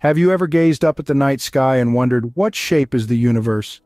Have you ever gazed up at the night sky and wondered what shape is the universe?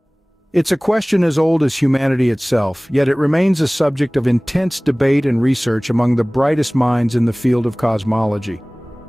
It's a question as old as humanity itself, yet it remains a subject of intense debate and research among the brightest minds in the field of cosmology.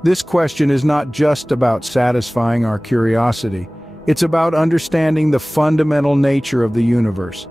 This question is not just about satisfying our curiosity, it's about understanding the fundamental nature of the universe.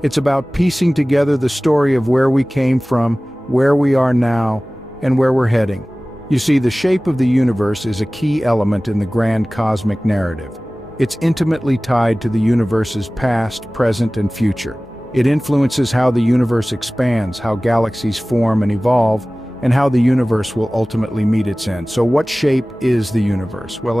It's about piecing together the story of where we came from, where we are now, and where we're heading. You see, the shape of the universe is a key element in the grand cosmic narrative. It's intimately tied to the universe's past, present, and future. It influences how the universe expands, how galaxies form and evolve, and how the universe will ultimately meet its end. So what shape is the universe? Well,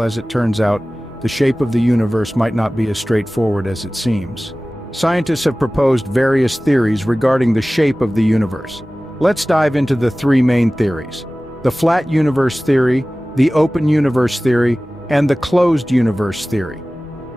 as it turns out, the shape of the universe might not be as straightforward as it seems. Scientists have proposed various theories regarding the shape of the universe. Let's dive into the three main theories the flat universe theory, the open universe theory, and the closed universe theory.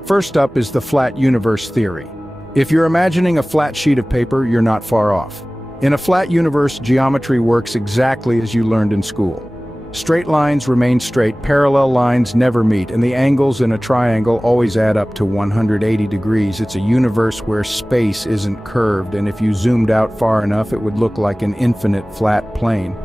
First up is the flat universe theory. If you're imagining a flat sheet of paper, you're not far off. In a flat universe, geometry works exactly as you learned in school. Straight lines remain straight, parallel lines never meet, and the angles in a triangle always add up to 180 degrees. It's a universe where space isn't curved, and if you zoomed out far enough, it would look like an infinite flat plane.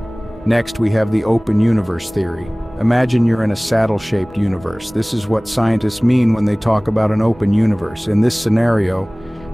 Next, we have the open universe theory. Imagine you're in a saddle-shaped universe. This is what scientists mean when they talk about an open universe. In this scenario,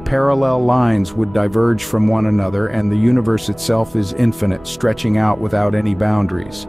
parallel lines would diverge from one another and the universe itself is infinite, stretching out without any boundaries.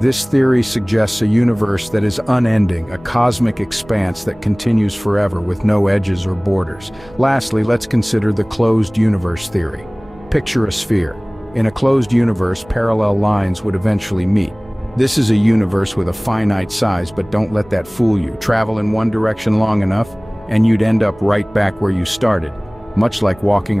This theory suggests a universe that is unending, a cosmic expanse that continues forever with no edges or borders. Lastly, let's consider the closed universe theory. Picture a sphere. In a closed universe, parallel lines would eventually meet. This is a universe with a finite size, but don't let that fool you. Travel in one direction long enough, and you'd end up right back where you started much like walking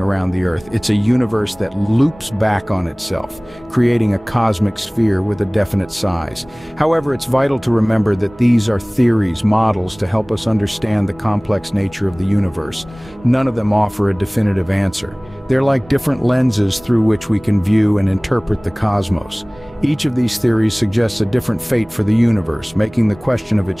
around the Earth. It's a universe that loops back on itself, creating a cosmic sphere with a definite size. However, it's vital to remember that these are theories, models to help us understand the complex nature of the universe. None of them offer a definitive answer. They're like different lenses through which we can view and interpret the cosmos. Each of these theories suggests a different fate for the universe, making the question of its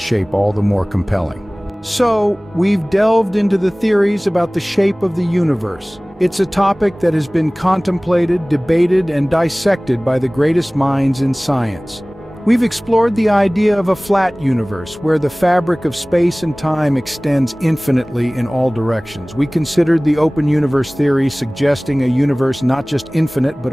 shape all the more compelling. So, we've delved into the theories about the shape of the universe. It's a topic that has been contemplated, debated, and dissected by the greatest minds in science. We've explored the idea of a flat universe, where the fabric of space and time extends infinitely in all directions. We considered the open universe theory suggesting a universe not just infinite but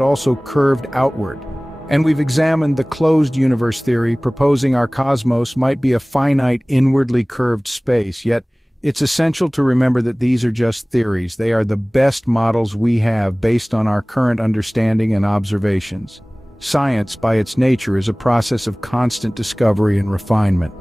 also curved outward. And we've examined the closed universe theory, proposing our cosmos might be a finite, inwardly curved space, yet it's essential to remember that these are just theories. They are the best models we have based on our current understanding and observations. Science, by its nature, is a process of constant discovery and refinement.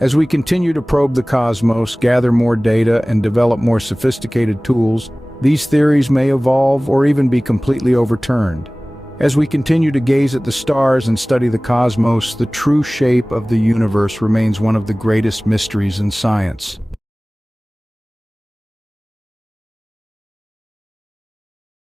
As we continue to probe the cosmos, gather more data, and develop more sophisticated tools, these theories may evolve or even be completely overturned. As we continue to gaze at the stars and study the cosmos, the true shape of the universe remains one of the greatest mysteries in science.